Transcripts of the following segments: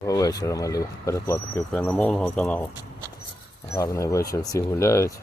Доброго вечора, малі перекладки україномовного каналу. Гарний вечір, всі гуляють.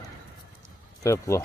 Тепло,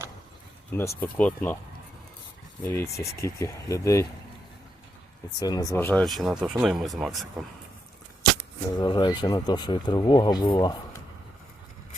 не спекотно. Дивіться, скільки людей. І це незважаючи на те, що ну і ми з Максиком. Незважаючи на те, що і тривога була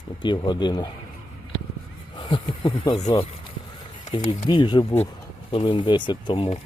на півгодини назад. І відбій вже був хвилин 10 тому.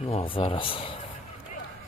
Ну а зараз.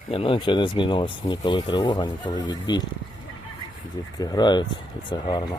Ні, ну нічого не змінилося ніколи тривога, ніколи відбій. Дітки грають і це гарно.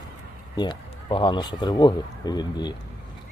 Ні, погано, що тривоги і відбій.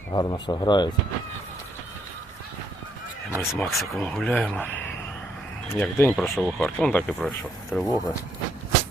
Гарно, що грають. Ми з Максиком гуляємо. Як день пройшов у Харкові, він так і пройшов. Тривога,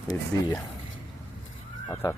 відбії. А так,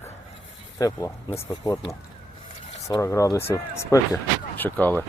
тепло, не спекотно. 40 градусів спеки чекали.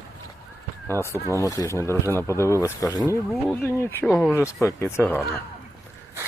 На наступному тижні дружина подивилась, каже, ні буде нічого вже спеки, це гарно.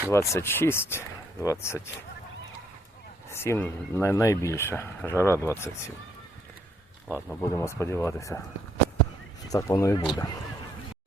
26, 27, най- найбільше. Жара 27. Ладно, будемо сподіватися, що так воно і буде.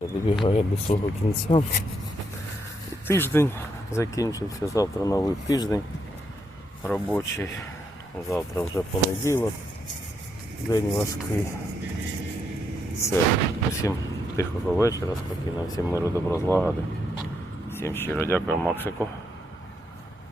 Добігає до свого кінця. Тиждень закінчився, завтра новий тиждень робочий. Завтра вже понеділок, день важкий. Все. Усім тихого вечора, спокійно, всім миру, добро злагоди. Всім щиро дякую Максику.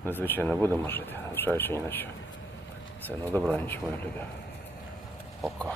Незвичайно будемо жити, звичайно, ні на що. Все, на добраніч, мої люди. Пока.